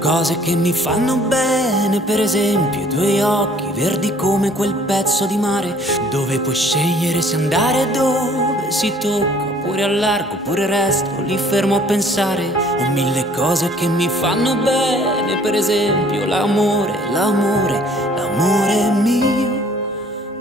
cose che mi fanno bene, per esempio i tuoi occhi verdi come quel pezzo di mare dove puoi scegliere se andare dove si tocca. Pure al largo, pure resto, lì fermo a pensare. Ho mille cose che mi fanno bene, per esempio l'amore, l'amore, l'amore mio,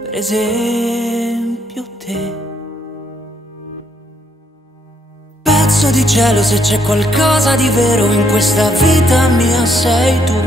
per esempio te. Pezzo di cielo se c'è qualcosa di vero in questa vita mia sei tu.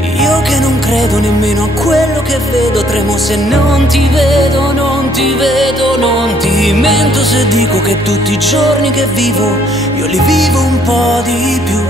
Io che non credo nemmeno a quello che vedo, tremo se non ti vedo, non ti vedo, non ti mento se dico che tutti i giorni che vivo, io li vivo un po' di più.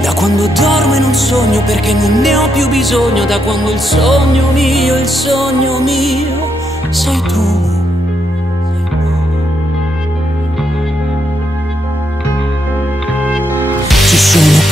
Da quando dormo in un sogno perché non ne ho più bisogno, da quando il sogno mio, il sogno mio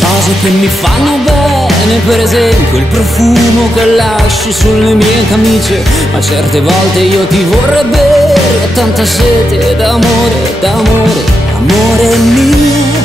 cose che mi fanno bene, per esempio il profumo che lasci sulle mie camicie, ma certe volte io ti vorrei bere, ho tanta sete d'amore, d'amore, amore mio,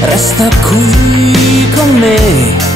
resta qui con me.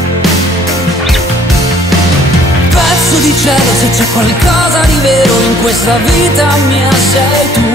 Pezzo di cielo se c'è qualcosa di vero in questa vita mia sei tu.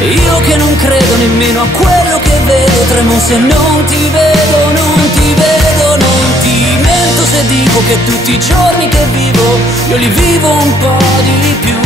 Io che non credo nemmeno a quello che vedo, tremo se non ti vedo, non ti vedo, non ti mento se dico che tutti i giorni che vivo, io li vivo un po' di più.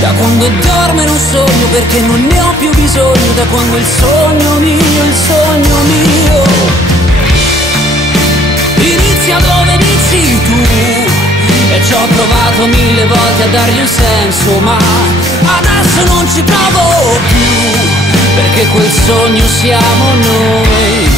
Da quando dormo in un sogno perché non ne ho più bisogno, da quando il sogno mio, il sogno ho provato mille volte a dargli un senso, ma adesso non ci provo più, perché quel sogno siamo noi,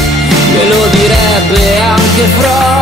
me lo direbbe anche Freud.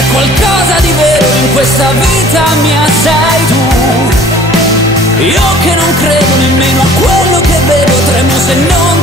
C'è qualcosa di vero in questa vita mia, sei tu. Io che non credo nemmeno a quello che vedo, tremo se non